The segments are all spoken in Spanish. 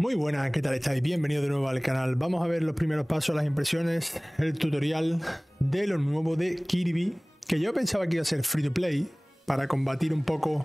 Muy buenas, ¿qué tal estáis? Bienvenidos de nuevo al canal. Vamos a ver los primeros pasos, las impresiones, el tutorial de lo nuevo de Kirby, que yo pensaba que iba a ser free to play para combatir un poco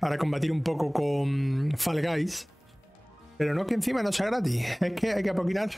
para combatir un poco con Fall Guys, pero no que encima no sea gratis, es que hay que apoquinar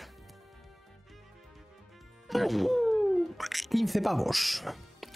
15 pavos.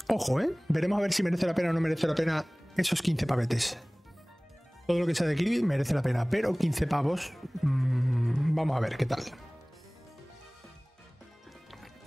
Ojo, ¿eh? Veremos a ver si merece la pena o no merece la pena esos 15 pavetes. Todo lo que sea de Kirby merece la pena, pero 15 pavos, mmm, vamos a ver qué tal.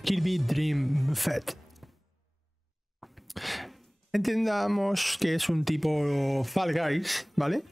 Kirby Dream Fed. Entendamos que es un tipo Fall Guys, ¿vale?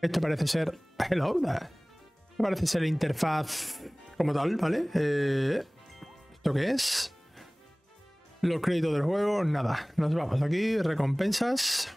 Esto parece ser... Hello there. Parece ser interfaz como tal, ¿vale? Eh, ¿Esto qué es? Los créditos del juego, nada. Nos vamos aquí, recompensas.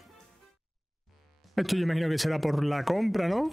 Esto yo imagino que será por la compra, ¿no?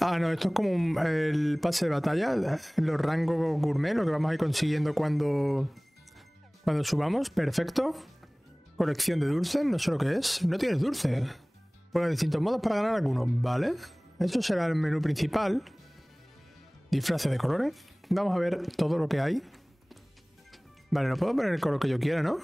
Ah, no, esto es como el pase de batalla, los rangos gourmet, lo que vamos a ir consiguiendo cuando, cuando subamos. Perfecto. Colección de dulces, no sé lo que es. No tienes dulce. Juega distintos modos para ganar algunos, ¿vale? Eso será el menú principal. Disfraces de colores. Vamos a ver todo lo que hay. Vale, no puedo poner el color que yo quiera, ¿no?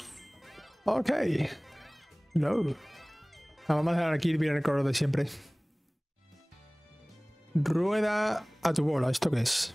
Ok. No. Vamos a dejar aquí ir el color de siempre. Rueda a tu bola. ¿Esto qué es?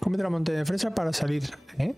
Cómete la montaña de fresa para salir. ¿Eh?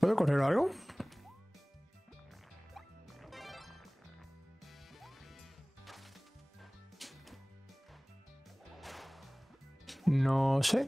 ¿Puedo correr algo? No sé.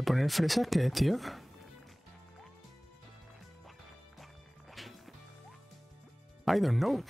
¿Me poner fresas qué tío? I don't know.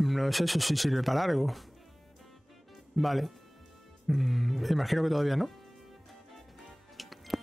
No sé si sirve para algo. Vale. Mm, imagino que todavía no.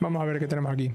Vamos a ver qué tenemos aquí.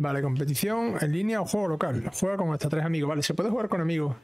Vale, competición en línea o juego local. Juega con hasta tres amigos. Vale, se puede jugar con amigos.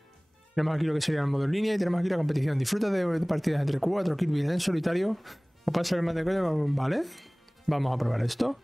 Tenemos aquí lo que sería el modo en línea y tenemos aquí la competición. Disfruta de partidas entre cuatro Kirby en solitario o pasa el más de Vale, vamos a probar esto.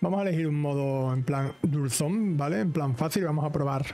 Vamos a elegir un modo en plan dulzón, ¿vale? En plan fácil. Vamos a probar.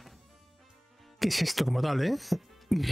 ¿Qué es esto como tal, eh?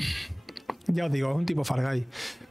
ya os digo, es un tipo Fargay.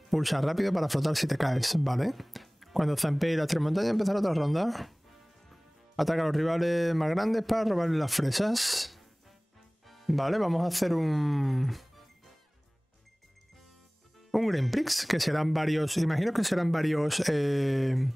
Pulsa rápido para flotar si te caes, ¿vale? Cuando zampee las tres montañas, empezar otra ronda. Ataca a los rivales más grandes para robarle las fresas. Vale, vamos a hacer un... Un Grand Prix, que serán varios... Imagino que serán varios... Eh,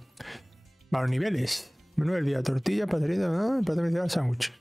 varios niveles. Menú del día, tortilla, paterita, ¿no? sándwich.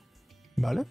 Vale.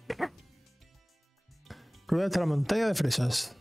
Rueda hasta la montaña de fresas.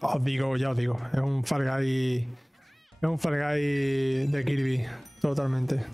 Os digo, ya os digo. Es un Far Es un Far de Kirby. Totalmente.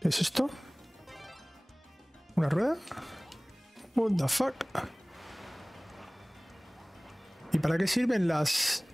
¿Qué es esto? ¿Una rueda? What the fuck? ¿Y para qué sirven las...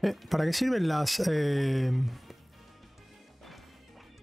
Eh, ¿Para qué sirven las... Eh,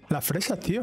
las fresas, tío?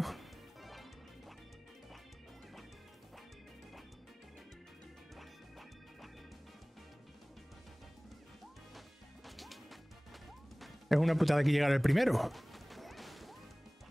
Es una putada que llegar el primero.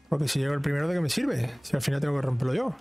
Porque si llego el primero, ¿de qué me sirve? Si al final tengo que romperlo yo.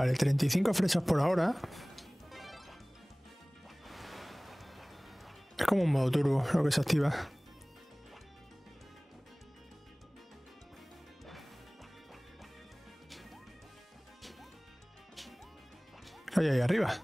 Vale, 35 fresas por ahora. Es como un modo turbo lo que se activa. Hay ahí arriba.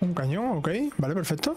Un cañón, ok. Vale, perfecto.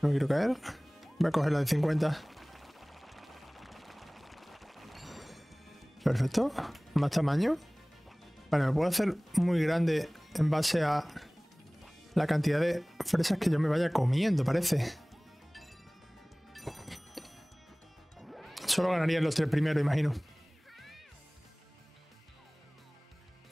No quiero caer. Voy a coger la de 50. Perfecto. Más tamaño. Vale, me puedo hacer muy grande en base a la cantidad de fresas que yo me vaya comiendo, parece. Solo ganarían los tres primeros, imagino.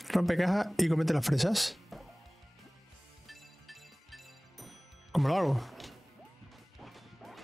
Rompe caja y comete las fresas. ¿Cómo lo hago?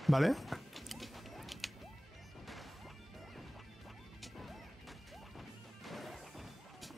¿Vale?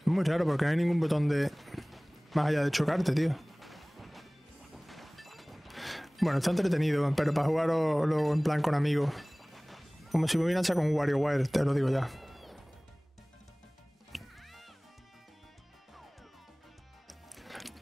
Es muy raro porque no hay ningún botón de... Más allá de chocarte, tío. Bueno, está entretenido, pero para jugarlo en plan con amigos. Como si me hubieran sacado un WarioWare, te lo digo ya.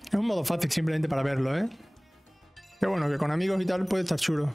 Es un modo fácil simplemente para verlo, ¿eh? Qué bueno, que con amigos y tal puede estar chulo.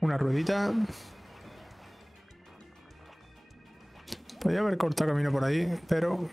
Una ruedita. Podría haber cortado camino por ahí, pero...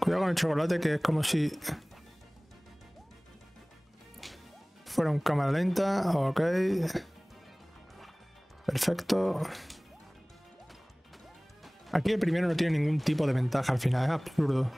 Cuidado con el chocolate, que es como si... Fuera un cámara lenta. Ok. Perfecto. Aquí el primero no tiene ningún tipo de ventaja al final, es absurdo.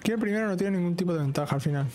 Aquí el primero no tiene ningún tipo de ventaja al final.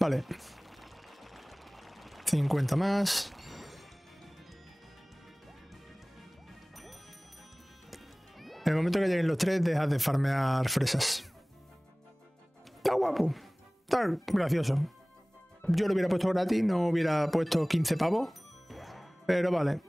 Vale. 50 más. En el momento que lleguen los tres, dejas de farmear fresas. Está guapo. Está gracioso. Yo lo hubiera puesto gratis, no hubiera puesto 15 pavos. Pero vale.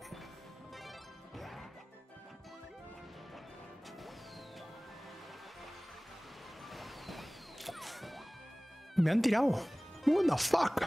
Me han tirado. What the fuck?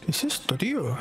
¿Qué es esto, tío?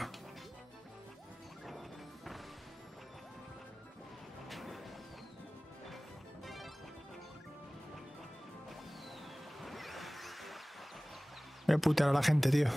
Voy a la gente, tío.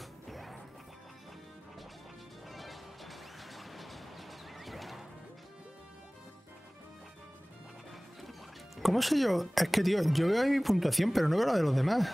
¿Cómo sé yo? Es que, tío, yo veo mi puntuación, pero no veo la de los demás.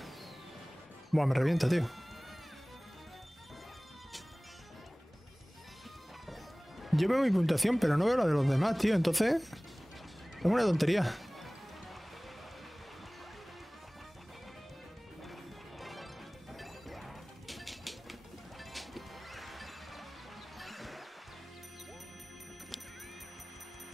Buah, me revienta, tío. Yo veo mi puntuación, pero no veo la de los demás, tío. Entonces, es una tontería.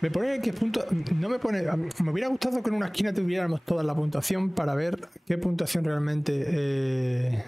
Me pone qué punto. No me pone. Me hubiera gustado que en una esquina tuviéramos toda la puntuación para ver qué puntuación realmente. Eh...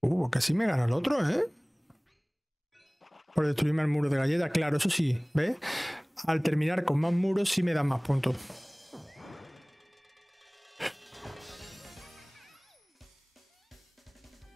Uh, casi me gana el otro, ¿eh? Por destruirme el muro de galleta. Claro, eso sí, ¿ves? Al terminar con más muros sí me dan más puntos.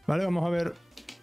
Vale, vamos a ver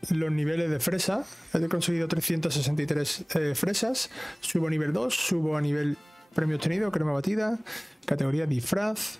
los niveles de fresa. He conseguido 363 eh, fresas. Subo a nivel 2, subo a nivel premio obtenido, crema batida, categoría disfraz.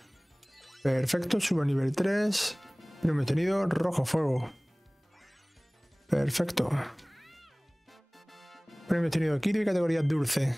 Perfecto, subo a nivel 3. Premio obtenido, rojo fuego. Perfecto. Premio obtenido Kirby, categoría dulce.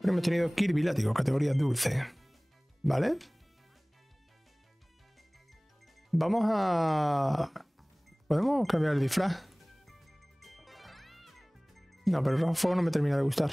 Premio obtenido Kirby látigo, categoría dulce. ¿Vale? Vamos a ¿Podemos cambiar el disfraz? No, pero el fuego no me termina de gustar.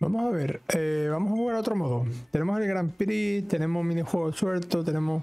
Vamos a ver, eh, vamos a jugar a otro modo. Tenemos el Grand Prix, tenemos minijuegos sueltos, tenemos...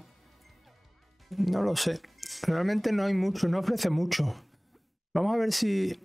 No lo sé. Realmente no hay mucho, no ofrece mucho. Vamos a ver si,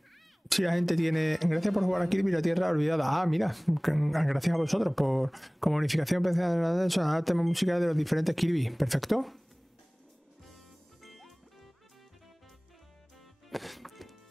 si la gente tiene... Gracias por jugar a Kirby la Tierra Olvidada. Ah, mira, gracias a vosotros por... Como unificación de tema música de los diferentes Kirby. Perfecto.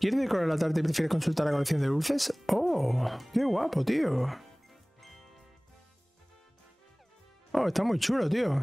¿Quieres decorar la tarta y prefieres consultar la colección de dulces? ¡Oh! ¡Qué guapo, tío! Oh, está muy chulo, tío.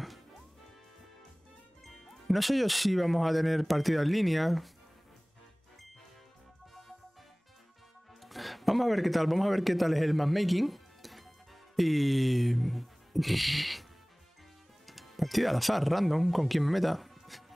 No sé yo si vamos a tener partida en línea. Vamos a ver qué tal, vamos a ver qué tal es el matchmaking. Y... Partida al azar, random, con quien me meta.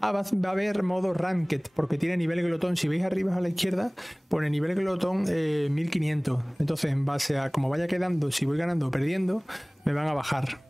Ah, va, a haber modo ranked, porque tiene nivel glotón. Si veis arriba a la izquierda, pone nivel glotón 1500. Eh, Entonces, en base a como vaya quedando, si voy ganando o perdiendo, me van a bajar.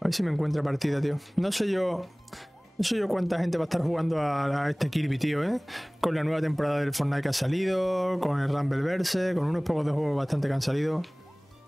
A ver si me encuentra partida, tío. No sé yo no sé yo cuánta gente va a estar jugando a, este Kirby, tío, ¿eh? Con la nueva temporada del Fortnite que ha salido, con el Rumbleverse, con unos pocos de juegos bastante que han salido.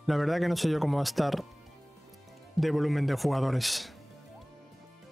La verdad que no sé yo cómo va a estar de volumen de jugadores.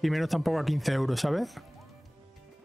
Y menos tampoco a 15 euros, ¿sabes?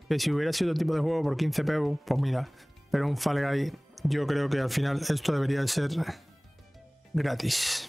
Que si hubiera sido otro tipo de juego por 15 pesos, pues mira. Pero un Fall Guy, yo creo que al final esto debería ser gratis.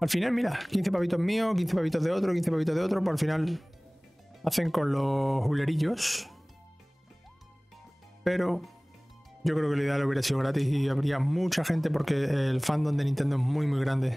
Al final, mira, 15 pavitos míos, 15 pavitos de otro, 15 pavitos de otro, por al final hacen con los julerillos. Pero yo creo que la ideal hubiera sido gratis y habría mucha gente porque el fandom de Nintendo es muy muy grande.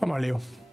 Vamos a Leo.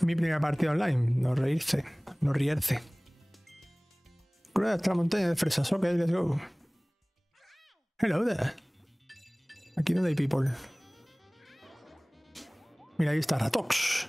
Mi primera partida online. No reírse. No rierse. Cruda hasta la montaña de fresas. Ok, let's go. Hello there. Aquí donde hay people. Mira, ahí está Ratox.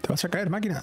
Te vas a caer, máquina.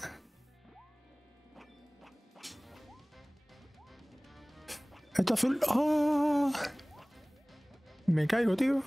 Esto azul. ¡Oh! Me caigo, tío.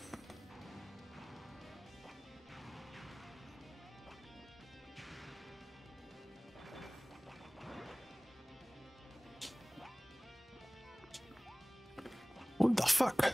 The fuck?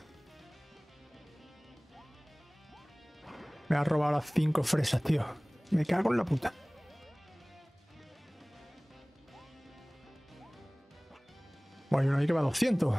Me ha robado las cinco fresas, tío. Me cago en la puta. Bueno, ahí que va 200.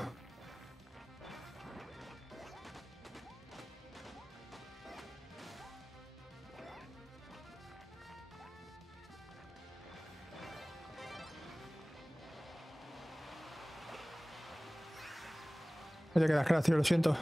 Me quedas gracias, lo siento.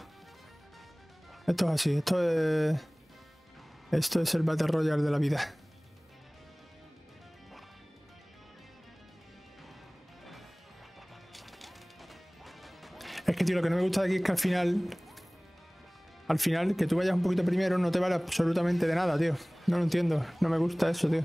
Esto es así, esto es... Esto es el Battle Royale de la vida. Es que, tío, lo que no me gusta de aquí es que al final... Al final, que tú vayas un poquito primero no te vale absolutamente de nada, tío. No lo entiendo. No me gusta eso, tío.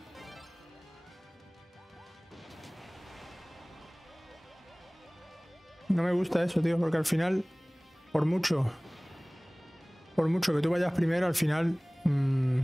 No me gusta eso, tío, porque al final por mucho, por mucho que tú vayas primero, al final... Mmm,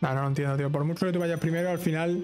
no, no entiendo, tío. Por mucho que tú vayas primero, al final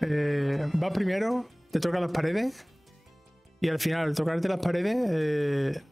eh, vas primero, te toca las paredes y al final, al tocarte las paredes, eh,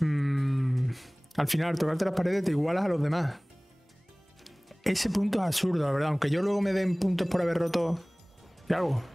mm, al final, al tocarte las paredes, te igualas a los demás. Ese punto es absurdo, la verdad. Aunque yo luego me den puntos por haber roto... ¿Qué hago?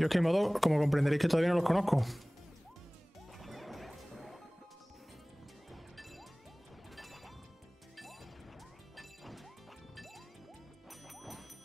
Yo es que modo, como comprenderéis que todavía no los conozco.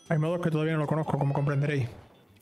Hay modos que todavía no los conozco, como comprenderéis.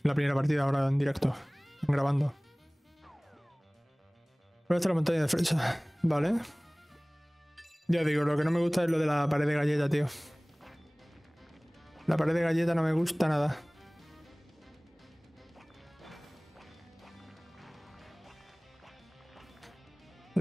La primera partida ahora en directo, grabando. Esta es la montaña de fresa. Vale. Ya digo, lo que no me gusta es lo de la pared de galleta, tío. La pared de galleta no me gusta nada.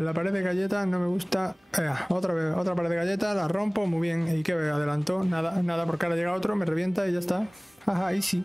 La pared de galletas no me gusta. Eh, otra vez, otra pared de galletas, la rompo, muy bien. ¿Y qué adelantó? Nada, nada, porque ahora llega otro, me revienta y ya está. Ajá, sí.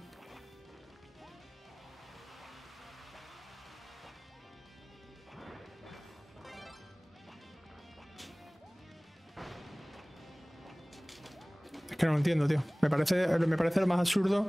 Es que no lo entiendo, tío. Me parece, me parece lo más absurdo.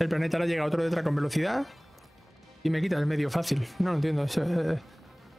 El planeta ahora llega otro detrás con velocidad Y me quita el medio fácil. No lo entiendo. Ese, eh,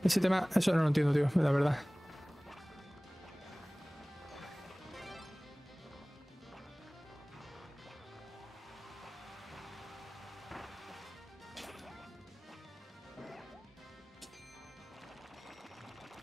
ese tema, eso no lo entiendo, tío, la verdad.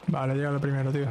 Vale, llega lo primero, tío.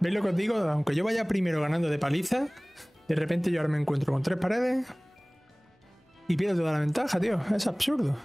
¿Veis lo que os digo? Aunque yo vaya primero ganando de paliza, de repente yo ahora me encuentro con tres paredes y pierdo toda la ventaja, tío. Es absurdo.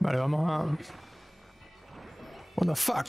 Vale, vamos a... What the fuck?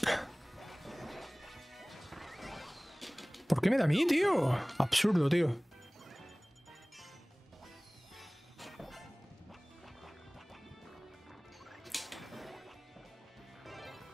¿Por qué me da a mí, tío? Absurdo, tío.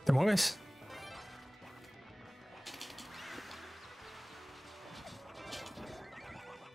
¿Te mueves?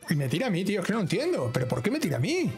Y me tira a mí, tío. Es que no entiendo. ¿Pero por qué me tira a mí?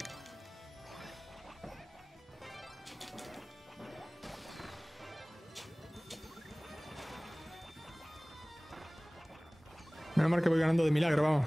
Menos mal que voy ganando de milagro, vamos.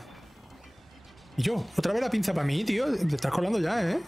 Y yo, otra vez la pinza para mí, tío. Te estás colando ya, ¿eh?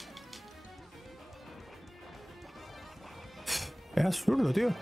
Es absurdo, tío.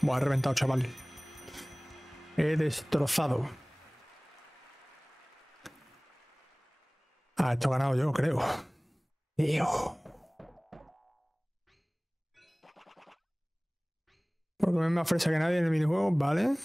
Buah, he reventado, chaval. He destrozado. Ah, esto he ganado yo, creo. Tío. Comer más fresa que nadie en el minijuego, vale.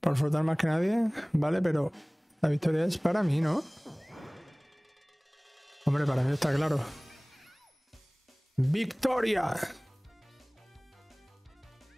Por flotar más que nadie, vale, pero la victoria es para mí, ¿no? Hombre, para mí está claro. ¡Victoria!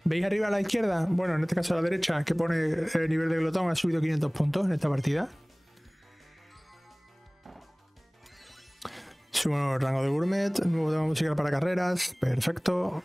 ¿Veis arriba a la izquierda? Bueno, en este caso a la derecha, que pone el nivel de glotón, ha subido 500 puntos en esta partida. Subo el rango de gourmet, nuevo tema musical para carreras, perfecto.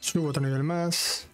Subo otro nivel más.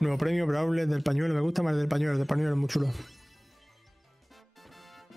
Nuevo premio, Brawler del pañuelo. Me gusta más el del pañuelo, el del pañuelo es muy chulo.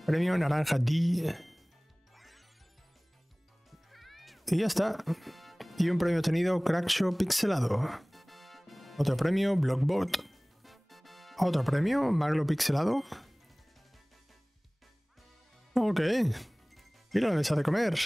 Premio naranja D. Y ya está. Y un premio obtenido, Crackshow pixelado. Otro premio, Blockbot. Otro premio, Maglo pixelado. Ok. Mira la mesa de comer.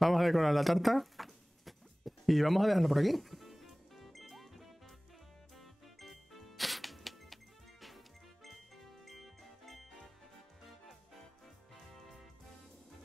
Vamos a decorar la tarta. Y vamos a dejarlo por aquí.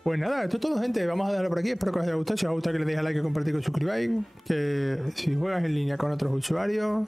Pues nada, esto es todo, gente. Vamos a dejarlo por aquí. Espero que os haya gustado. Si os ha gustado, que le deis a like, que compartir, que suscribáis. Que si juegas en línea con otros usuarios,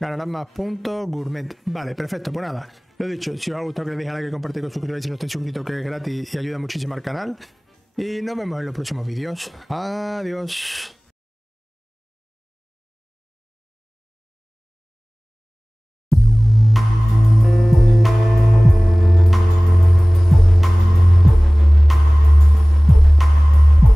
ganarás más puntos. Gourmet. Vale, perfecto. Pues nada, lo dicho. Si os ha gustado, que le deis a like, que compartir, que suscribáis si no estáis suscritos, que es gratis y ayuda muchísimo al canal. Y nos vemos en los próximos vídeos. Adiós.